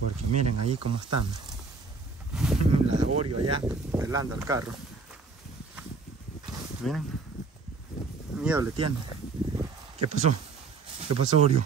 Porque miren ahí cómo están. La Oreo allá pelando al carro. Miren. Miedo le tiene. ¿Qué pasó? ¿Qué pasó, Oreo?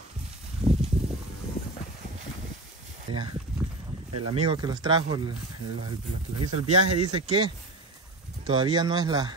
Ya. El amigo que los trajo, el, el- el que los hizo el viaje, dice que todavía no es la,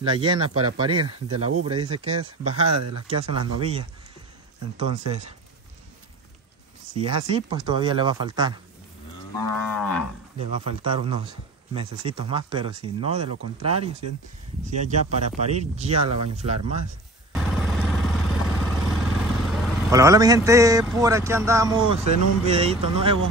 la llena para parir de la ubre. Dice que es bajada de las que hacen las novillas. Entonces, si es así, pues todavía le va a faltar. Le va a faltar unos mesecitos más, pero si no, de lo contrario, si, es ya para parir, ya la va a inflar más. Hola, hola mi gente, por aquí andamos en un videito nuevo.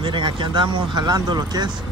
Miren, aquí andamos jalando lo que es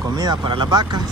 comida para las vacas.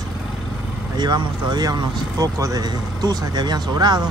Ahí vamos todavía unos focos de tusa que habían sobrado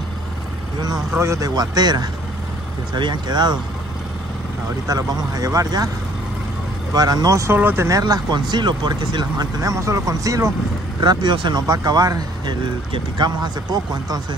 y unos rollos de guatera que se habían quedado. Ahorita los vamos a llevar ya para no solo tenerlas con silo, porque si las mantenemos solo con silo, rápido se nos va a acabar el que picamos hace poco. Entonces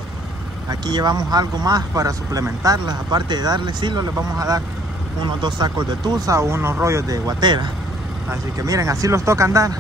aquí llevamos algo más para suplementarlas. Aparte de darle silo, les vamos a dar unos dos sacos de tusa o unos rollos de guatera. Así que miren, así los toca andar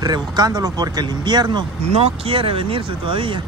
rebuscándolos porque el invierno no quiere venirse todavía.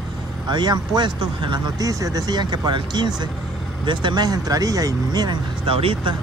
Habían puesto en las noticias, decían que para el 15 de este mes entraría y miren, hasta ahorita,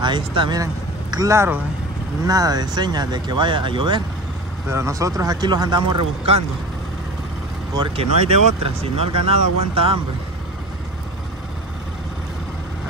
ahí está, miren, claro, eh, nada de señas de que vaya a llover, pero nosotros aquí los andamos rebuscando porque no hay de otra, si no el ganado aguanta hambre.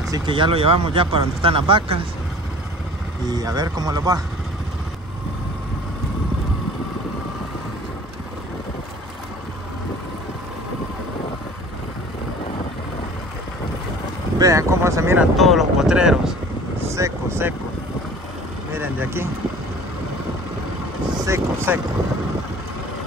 Así que ya lo llevamos ya para donde están las vacas y a ver cómo lo va. Vean cómo se miran todos los potreros. Seco, seco. Miren de aquí. Seco, seco.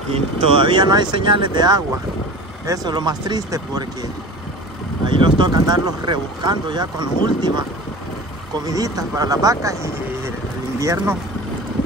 Y todavía no hay señales de agua. Eso es lo más triste porque ahí los toca andarlos rebuscando ya con las últimas comiditas para las vacas y el invierno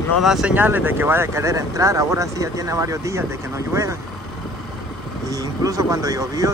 no da señales de que vaya a querer entrar. Ahora sí ya tiene varios días de que no llueve. Y incluso cuando llovió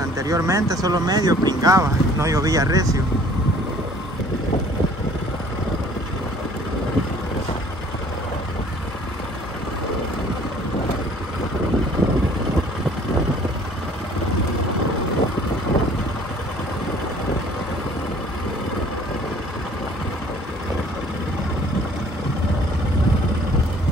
anteriormente solo medio pringaba, no llovía recio.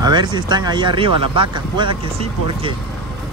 A ver si están ahí arriba las vacas, pueda que sí, porque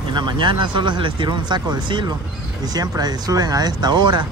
en la mañana solo se les tiró un saco de silo y siempre suben a esta hora,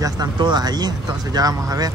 ya están todas ahí, entonces ya vamos a ver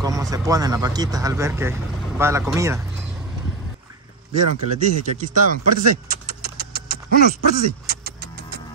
cómo se ponen las vaquitas al ver que va la comida. Vieron que les dije que aquí estaban, pártese, vámonos, pártese,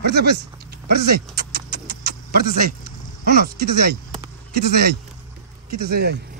pártese pues, pártese, pártese, vámonos, quítese ahí, quítese ahí, quítese ahí.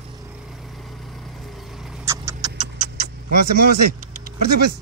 Muévase, muévase. Pártese pues.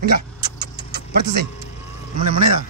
Venga. Pártese. Dame moneda.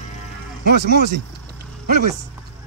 Muévase, muévase. Muévase pues.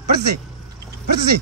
Pártese. Pártese.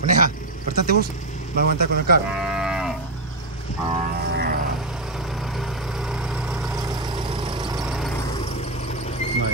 Coneja. Pártate vos. Va a aguantar con el carro.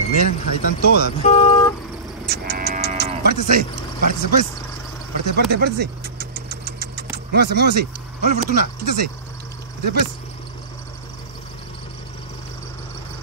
Miren, ahí están todas. Pártese. Pártese pues. Pártese, pártese, pártese. Muévase, muévase. Hola, Fortuna. Quítese. Quítese pues.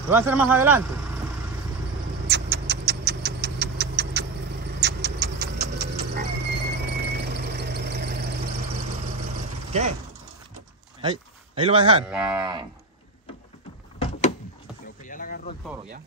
¿Lo va a hacer más adelante? ¿Qué? Ahí, ahí lo va a dejar. Creo que ya le agarró el toro, ¿ya?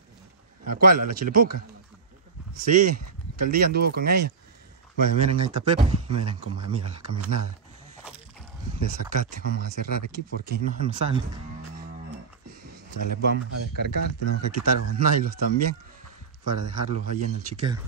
¿A cuál? ¿A la chilepuca? Sí, que el día anduvo con ella. Bueno, miren, ahí está Pepe. Y miren cómo mira la camionada de zacate. Vamos a cerrar aquí porque no se nos sale. Ya les vamos a descargar. Tenemos que quitar los nylos también para dejarlos ahí en el chiquero.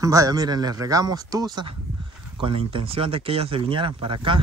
Vaya, miren, les regamos tusa con la intención de que ellas se vinieran para acá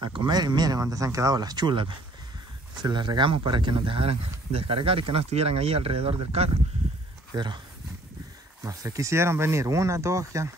a comer. Y miren dónde se han quedado las chulas. Se las regamos para que nos dejaran descargar y que no estuvieran ahí alrededor del carro. Pero no se quisieron venir. Una, dos, ya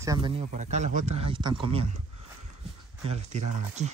se han venido por acá. Las otras ahí están comiendo. Ya les tiraron aquí.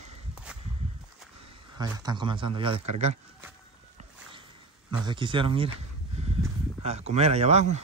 Ahí están comenzando ya a descargar. No se quisieron ir a comer allá abajo.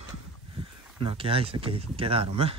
No, que hay, se quedaron, ¿eh?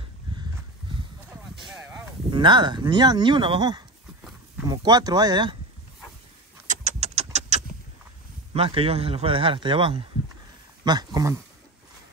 Nada, ni, ni una bajó. Como cuatro hay allá. Más que yo se lo fue a dejar hasta allá abajo. Más, coman,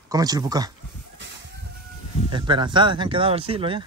coman chilupuca. Esperanzadas se han quedado al silo ya.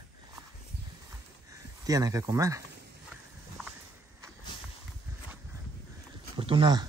Tienen que comer. Fortuna,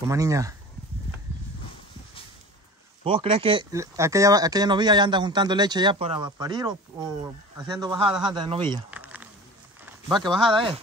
como niña. ¿Vos crees que aquella, aquella novilla ya anda juntando leche ya para parir o, haciendo bajadas antes de novilla? ¿Va que bajada es?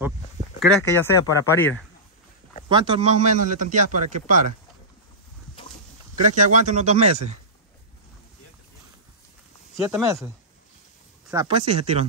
¿O crees que ya sea para parir? ¿Cuánto más o menos le tanteas para que para? ¿Crees que aguanta unos dos meses? ¿Siete meses? O sea, pues sí se tiró.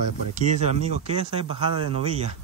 Bueno, por aquí dice el amigo que esa es bajada de novilla.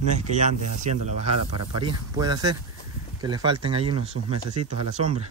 No es que ya andes haciendo la bajada para parir. Puede ser que le falten ahí unos sus mesecitos a la sombra.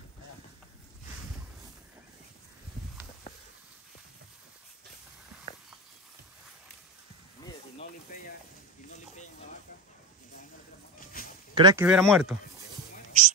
¿Crees que hubiera muerto?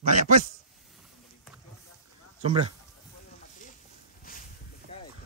vaya pues. Sombra.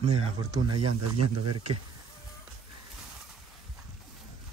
Mira, Fortuna ahí anda viendo a ver qué.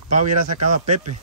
Pa hubiera sacado a Pepe.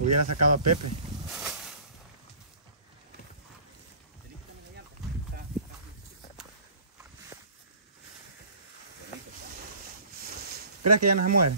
Hubiera sacado a Pepe. ¿Crees que ya no se muere?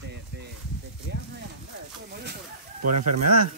De, de, de crianza ya no muere, morir por, por enfermedad.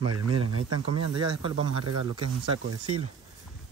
Vaya, miren, ahí están comiendo. Ya después les vamos a regar lo que es un saco de silo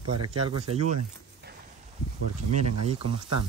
para que algo se ayude. Porque miren ahí cómo están.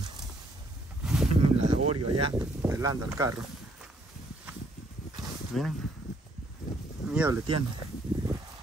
La de Oreo allá, pelando al carro. Miren. Miedo le tiene.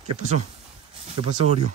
¿Qué pasó? ¿Qué pasó, Oreo?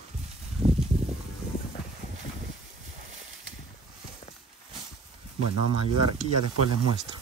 Bueno, vamos a ayudar aquí, ya después les muestro.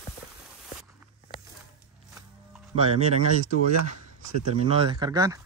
Vaya, miren, ahí estuvo ya. Se terminó de descargar.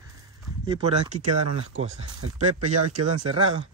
Y por aquí quedaron las cosas. El Pepe ya quedó encerrado.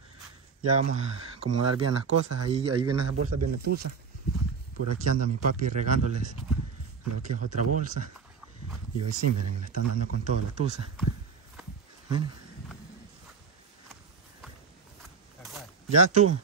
Ya vamos a acomodar bien las cosas. Ahí, ahí vienen las bolsas bien tusa. Por aquí anda mi papi regándoles lo que es otra bolsa. Y hoy sí, miren, le están dando con toda la tusa. Ya tú.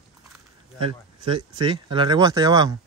Sí, sí, a la reguasta allá abajo.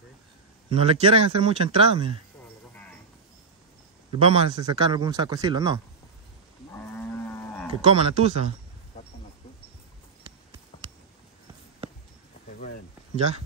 No le quieren hacer mucha entrada, mira. Vamos a sacar algún saco así, ¿o no? Que coman la tusa. Ya.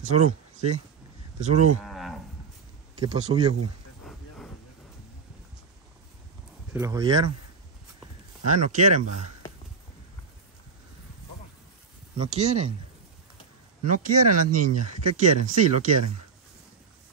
Tesoro, sí. Tesoro. ¿Qué pasó, viejo? ¿Se los oyeron? Ah, no quieren, va. No quieren. No quieren las niñas. ¿Qué quieren? Sí, lo quieren.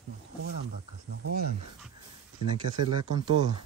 No jodan, vacas, no jodan. Tienen que hacerle con todo.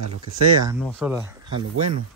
A lo que sea, no solo a, lo bueno.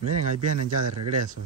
Miren, ahí vienen ya de regreso.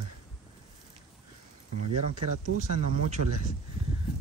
Como vieron que era tusa, no mucho les,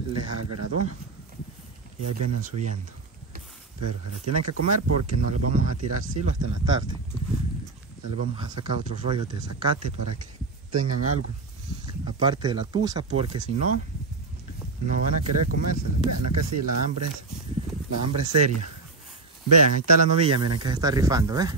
les agradó. Y ahí vienen subiendo. Pero se tienen que comer porque no les vamos a tirar silo hasta en la tarde. Ya les vamos a sacar otros rollos de zacate para que tengan algo aparte de la tusa porque si no no van a querer comerse la hambre es la hambre seria vean ahí está la novilla miren que se está rifando ¿ves?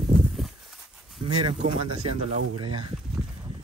miren cómo anda haciendo la ugra ya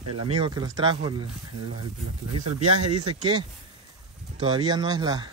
el amigo que los trajo los que los hizo el viaje dice que todavía no es la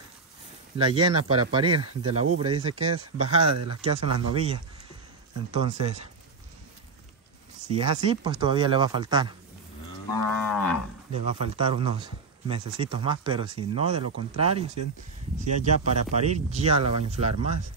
la llena para parir de la ubre dice que es bajada de las que hacen las novillas entonces si es así pues todavía le va a faltar le va a faltar unos mesecitos más, pero si no, de lo contrario, si, si es ya para parir, ya la va a inflar más.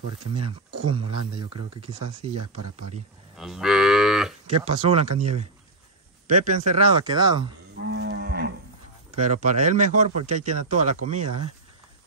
Porque miren cómo la anda, yo creo que quizás sí ya es para parir. ¿Qué pasó, Nieve? Pepe encerrado ha quedado. Pero para él mejor porque ahí tiene toda la comida. ¿eh?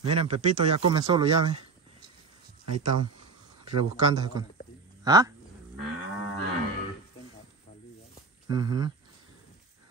Miren, Pepito ya come solo, ya ve. Ahí está rebuscándose con... ¿Ah?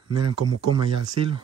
Miren cómo come ya el silo.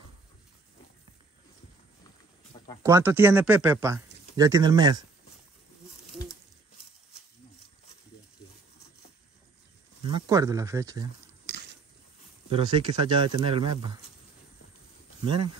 ¿Cuánto tiene Pepe, pa? Ya tiene el mes. No me acuerdo la fecha. Pero sí quizás ya de tener el mes, pa. Miren.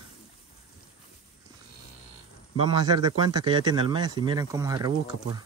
vamos a hacer de cuenta que ya tiene el mes y miren cómo se rebusca por,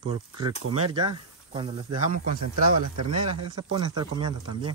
por comer ya. Cuando les dejamos concentrado a las terneras, él se pone a estar comiendo también.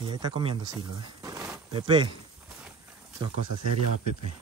Y ahí está comiendo silo, ¿eh? Pepe, sos cosa seria, va, Pepe.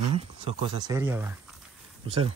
¿Mm? Sos cosa va. Lucero.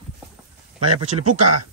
Vaya, pues chilipuca.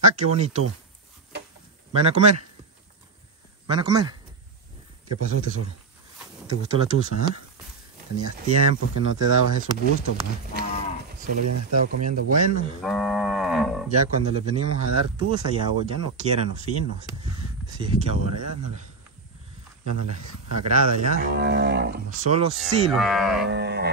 Ah, qué bonito. ¿Van a comer? ¿Van a comer? ¿Qué pasó, tesoro? ¿Te gustó la tusa, ah? Tenías tiempo que no te dabas esos gustos. Solo habían estado comiendo bueno. Ya cuando les venimos a dar tusa, ya, ya no quieren los finos. Si es que ahora ya no les, ya no les agrada ya. Como solo.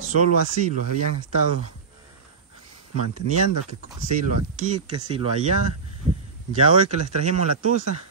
Solo así los habían estado manteniendo. Que silo aquí, que silo allá. Ya hoy que les trajimos la tusa,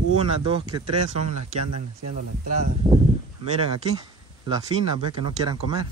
una, dos, que tres son las que andan haciendo la entrada. Miren aquí, las finas, ve que no quieran comer.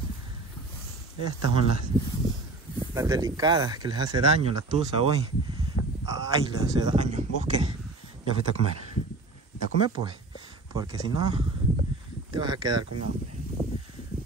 Estas son las, las delicadas que les hace daño la tusa hoy. Ay, les hace daño. ¿Vos? Ya fuiste a comer. ¿A comer pues? Porque si no, te vas a quedar con hambre.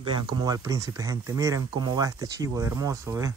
Vean cómo va el príncipe, gente. Miren cómo va este chivo de hermoso, ¿eh?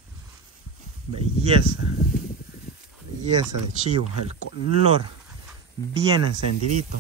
Belleza belleza de chivo, el color bien encendidito.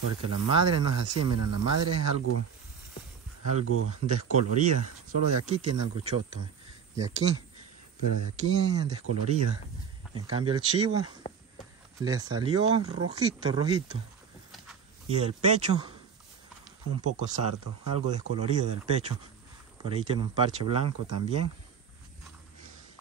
Porque la madre no es así, miren, la madre es algo, algo descolorida. Solo de aquí tiene algo choto, de aquí, pero de aquí es descolorida. En cambio el chivo le salió rojito, rojito. Y del pecho, un poco sardo, algo descolorido del pecho. Por ahí tiene un parche blanco también.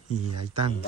Y ahí están.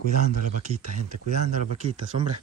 Cuidando la vaquita, gente. Cuidando la vaquita. Sombra.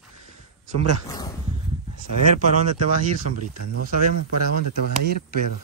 Sombra. Saber para dónde te vas a ir, sombrita. No sabemos para dónde te vas a ir, pero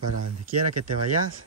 para donde quiera que te vayas,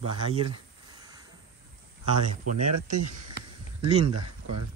vas a ir a disponerte linda.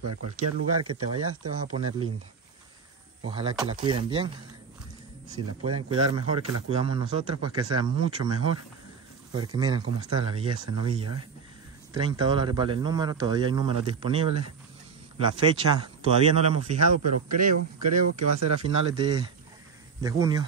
Para cualquier lugar que te vayas, te vas a poner linda. Ojalá que la cuiden bien. Si la pueden cuidar mejor que la cuidamos nosotros, pues que sea mucho mejor. Porque miren cómo está la belleza en novilla. ¿eh? 30 dólares vale el número. Todavía hay números disponibles. La fecha todavía no la hemos fijado. Pero creo, creo que va a ser a finales de, de junio.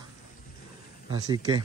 Así que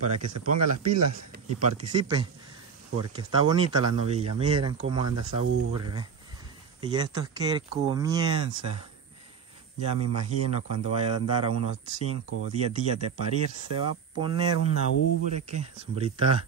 para que se ponga las pilas y participe. Porque está bonita la novilla. Miren cómo anda esa ubre. Y esto es que comienza. Ya me imagino cuando vaya a andar a unos 5 o 10 días de parir, se va a poner una ubre que sombrita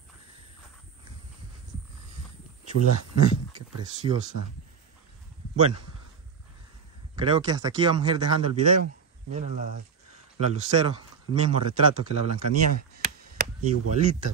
chula, qué preciosa. Bueno, creo que hasta aquí vamos a ir dejando el video. Miren la, la lucero, el mismo retrato que la Blancanieves, igualita.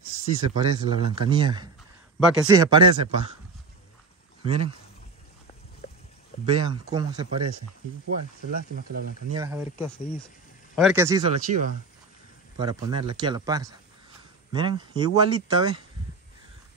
Sí se parece la Blancanieves. Va que sí se parece, pa. Miren. Vean cómo se parece. Igual, es lástima que la Blancanieves a ver qué se hizo. A ver qué se hizo la chiva. Para ponerla aquí a la par. Miren, igualita, ve.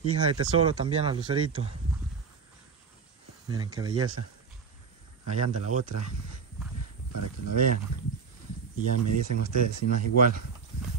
Hija de tesoro también a Lucerito. Miren qué belleza. Allá anda la otra. Para que la vean. Y ya me dicen ustedes si no es igual.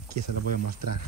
Aquí se lo voy a mostrar.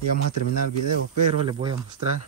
Y vamos a terminar el video, pero les voy a mostrar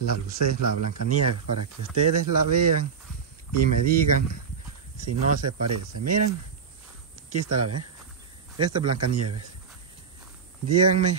la luces, la Blancanieves, para que ustedes la vean y me digan si no se parece. Miren, aquí está la ve. Este es Blancanieves. Díganme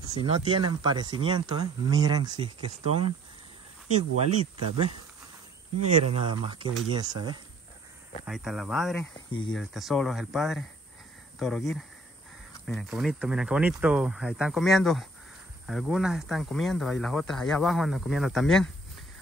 si no tienen parecimiento, ¿eh? miren si es que son igualitas, ¿ve? Miren nada más qué belleza, ¿ve? Ahí está la madre y el tesoro es el padre, Toro Miren qué bonito, miren qué bonito. Ahí están comiendo. Algunas están comiendo, ahí las otras allá abajo andan comiendo también.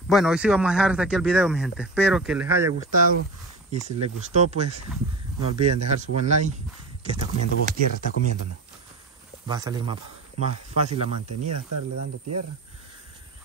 Bueno, hoy sí vamos a dejar hasta aquí el video, mi gente. Espero que les haya gustado. Y si les gustó, pues no olviden dejar su buen like. Que está comiendo vos tierra, está comiendo, ¿no? Va a salir más, más fácil la mantenida, estarle dando tierra.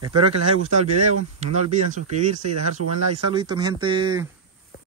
Espero que les haya gustado el video. No olviden suscribirse y dejar su buen like. Saluditos, mi gente.